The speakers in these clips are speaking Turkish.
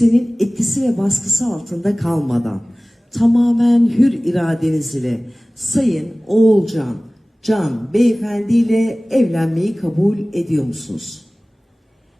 kimsenin etkisi ve baskısı altında kalmadan tamamen hür iradeniz ile Sayın Oğulcan Can Beyefendi ile evlenmeyi kabul ediyor musunuz?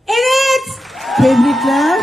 Evet. Tebrikler.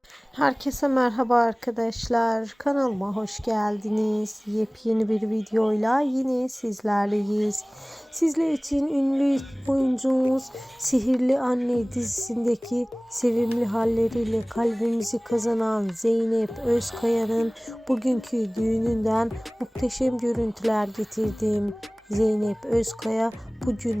Herkese merhaba arkadaşlar. Kanalıma hoş geldiniz. Yepyeni bir videoyla yine sizlerleyiz. Sizler için ünlü oyuncumuz Sihirli Anne dizisindeki sevimli halleriyle kalbimizi kazanan Zeynep Özkaya'nın bugünkü düğününden muhteşem görüntüler getirdim. Zeynep Özkaya bugün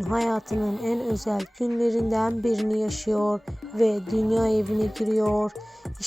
hayatının en özel günlerinden birini yaşıyor ve dünya evine giriyor.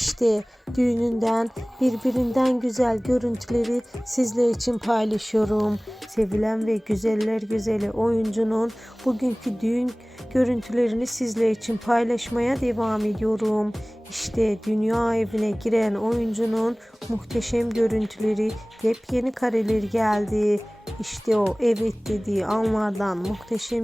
İşte düğününden birbirinden güzel görüntüleri sizler için paylaşıyorum. Sevilen ve güzeller güzeli oyuncunun bugünkü düğün görüntülerini sizler için paylaşmaya devam ediyorum. İşte dünya evine giren oyuncunun muhteşem görüntüleri, yepyeni kareleri geldi. İşte o evet dediği anlardan muhteşem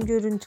görüntüleri